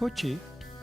Kochi,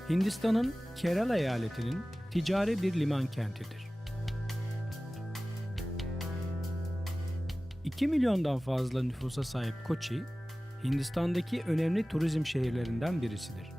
Hindistan'ın Kerala eyaletinin ticari bir liman kentidir. 2 milyondan fazla nüfusa sahip Kochi, Hindistan'daki önemli turizm şehirlerinden birisidir.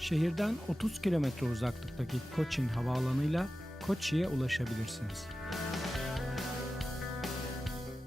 Şehirden 30 kilometre uzaklıktaki Cochin havaalanıyla Kochi'ye ulaşabilirsiniz.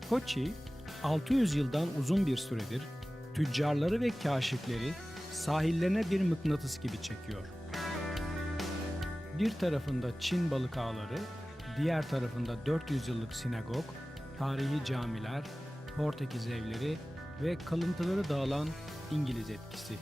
Kochi, 600 yıldan uzun bir süredir tüccarları ve kaşifleri sahillerine bir mıknatıs gibi çekiyor. Bir tarafında Çin balık ağları, diğer tarafında 400 yıllık sinagog, tarihi camiler, Portekiz evleri ve kalıntıları dağılan İngiliz etkisi.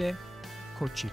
İşte Koçi.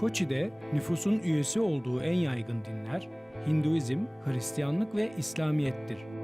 Koçi'de nüfusun üyesi olduğu en yaygın dinler Hinduizm, Hristiyanlık ve İslamiyettir.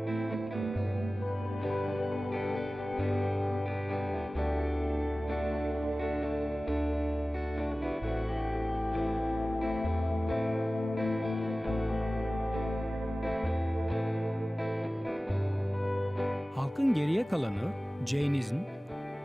Kalanı Jainizm,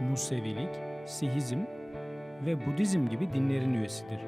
Musevilik, Sihizm ve Budizm gibi dinlerin üyesidir.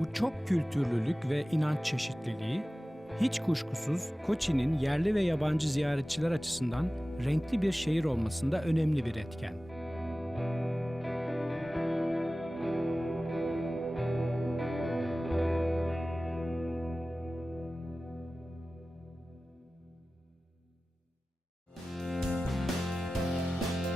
Bu çok kültürlülük ve inanç çeşitliliği hiç kuşkusuz Koçi'nin yerli ve yabancı ziyaretçiler açısından renkli bir şehir olmasında önemli bir etken.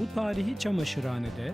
Bu tarihi çamaşırhanede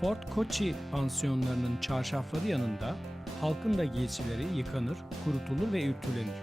Fort Kochi pansiyonlarının çarşafları yanında halkın da giysileri yıkanır, kurutulur ve ütülenir.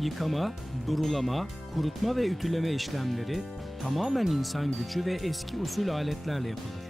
Yıkama, durulama, kurutma ve ütüleme işlemleri tamamen insan gücü ve eski usul aletlerle yapılır.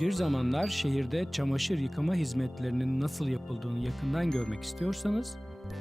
Bir zamanlar şehirde çamaşır yıkama hizmetlerinin nasıl yapıldığını yakından görmek istiyorsanız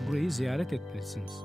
burayı ziyaret etmelisiniz.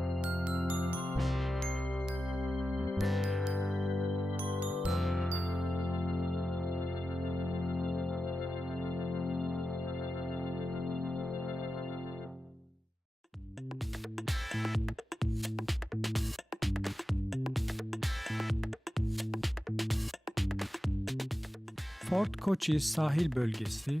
Fort Kochi sahil bölgesi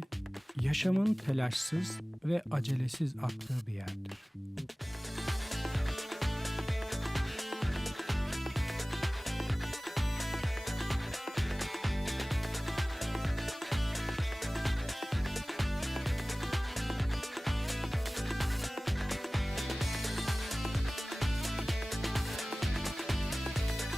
yaşamın telaşsız ve acelesiz aktığı bir yerdir.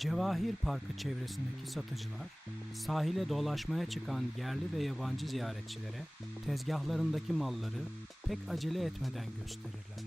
Cevahir Parkı çevresindeki satıcılar, sahile dolaşmaya çıkan yerli ve yabancı ziyaretçilere tezgahlarındaki malları pek acele etmeden gösterirler.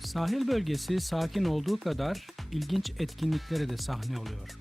Sahil bölgesi sakin olduğu kadar ilginç etkinliklere de sahne oluyor.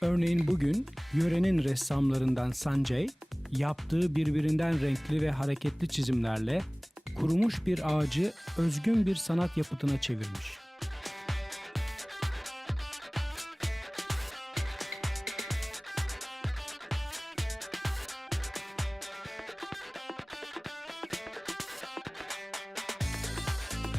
Örneğin bugün yörenin ressamlarından Sanjay, yaptığı birbirinden renkli ve hareketli çizimlerle kurumuş bir ağacı özgün bir sanat yapıtına çevirmiş.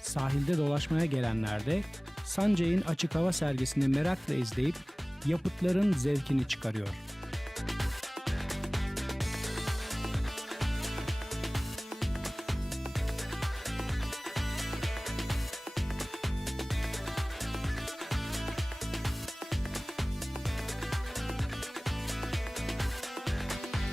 Sahilde dolaşmaya gelenler de Sanjay'ın açık hava sergisini merakla izleyip yapıtların zevkini çıkarıyor.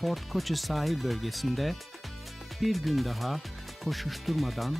Fort Kochi sahil bölgesinde bir gün daha koşuşturmadan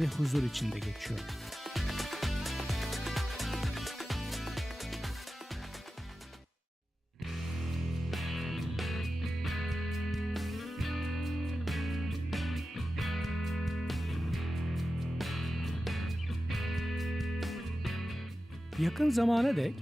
ve huzur içinde geçiyor. Yakın zamana dek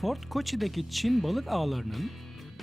Fort Kochi'deki Çin balık ağlarının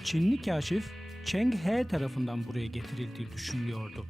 Çinli kaşif Cheng He tarafından buraya getirildiği düşünülüyordu.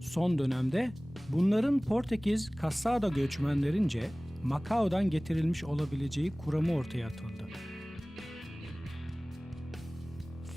Son dönemde bunların Portekiz Cassada göçmenlerince Macao'dan getirilmiş olabileceği kuramı ortaya atıldı.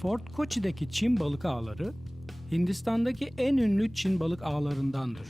Fort Kochi'deki Çin balık ağları Hindistan'daki en ünlü Çin balık ağlarındandır.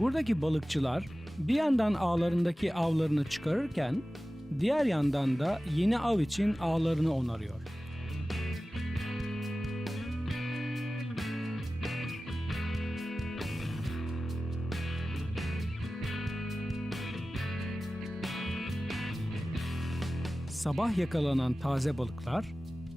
Buradaki balıkçılar bir yandan ağlarındaki avlarını çıkarırken diğer yandan da yeni av için ağlarını onarıyor. Sabah yakalanan taze balıklar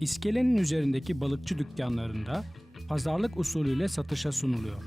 iskelenin üzerindeki balıkçı dükkanlarında pazarlık usulüyle satışa sunuluyor.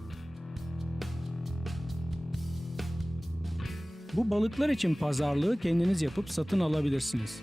Bu balıklar için pazarlığı kendiniz yapıp satın alabilirsiniz.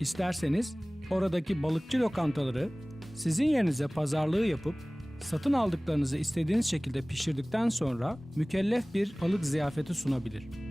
İsterseniz oradaki balıkçı lokantaları sizin yerinize pazarlığı yapıp satın aldıklarınızı istediğiniz şekilde pişirdikten sonra mükellef bir balık ziyafeti sunabilir.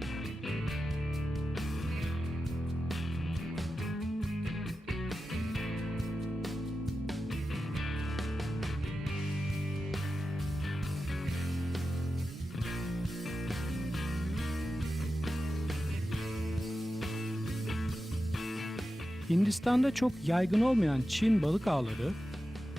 Hindistan'da çok yaygın olmayan Çin balık ağları,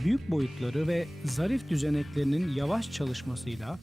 büyük boyutları ve zarif düzeneklerinin yavaş çalışmasıyla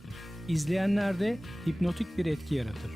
izleyenlerde hipnotik bir etki yaratır.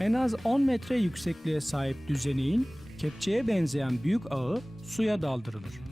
En az 10 metre yüksekliğe sahip düzeneğin kepçeye benzeyen büyük ağı suya daldırılır.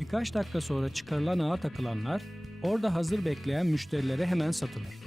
birkaç dakika sonra çıkarılan ağa takılanlar orada hazır bekleyen müşterilere hemen satılır.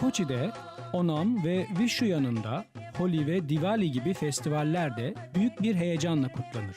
Koçi'de Onam ve Vishu yanında Holi ve Diwali gibi festivaller de büyük bir heyecanla kutlanır.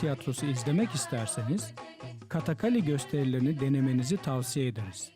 Tiyatrosu izlemek isterseniz Katakali gösterilerini denemenizi tavsiye ederiz.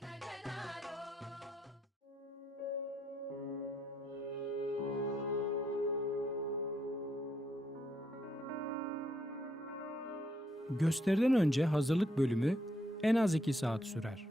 Gösteriden önce hazırlık bölümü en az 2 saat sürer.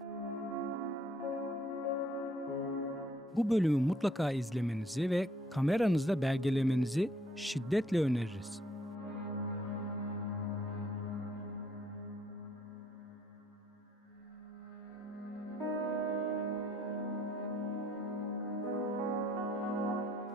Bu bölümü mutlaka izlemenizi ve kameranızda belgelemenizi şiddetle öneririz.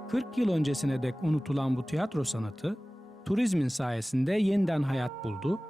...40 yıl öncesine dek unutulan bu tiyatro sanatı... ...turizmin sayesinde yeniden hayat buldu...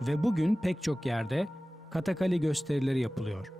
...ve bugün pek çok yerde... ...katakali gösterileri yapılıyor.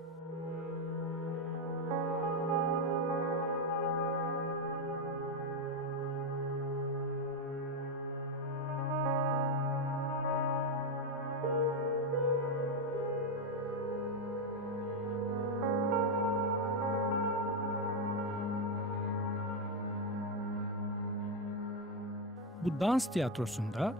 Bu dans tiyatrosunda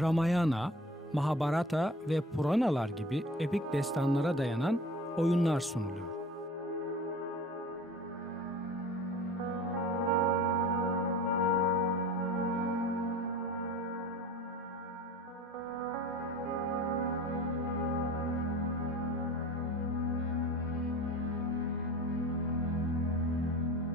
Ramayana, Mahabharata ve Puranalar gibi epik destanlara dayanan oyunlar sunuluyor.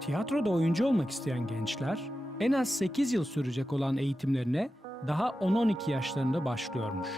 Tiyatroda oyuncu olmak isteyen gençler en az 8 yıl sürecek olan eğitimlerine daha 10-12 yaşlarında başlıyormuş.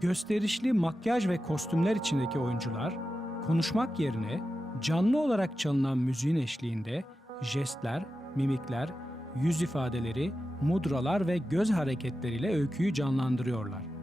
Gösterişli makyaj ve kostümler içindeki oyuncular konuşmak yerine canlı olarak çalınan müziğin eşliğinde jestler, mimikler, yüz ifadeleri, mudralar ve göz hareketleriyle öyküyü canlandırıyorlar.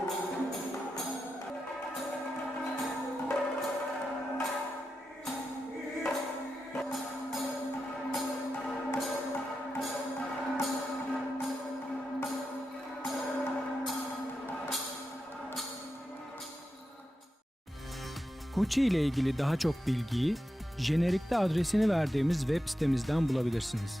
Koçi ile ilgili daha çok bilgiyi jenerikte adresini verdiğimiz web sitemizden bulabilirsiniz.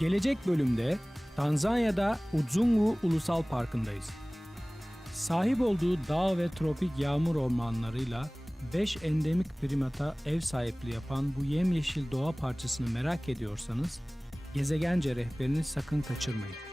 Gelecek bölümde Tanzanya'da Udzungu Ulusal Parkı'ndayız. Sahip olduğu dağ ve tropik yağmur ormanlarıyla 5 endemik primata ev sahipliği yapan bu yemyeşil doğa parçasını merak ediyorsanız gezegence rehberini sakın kaçırmayın.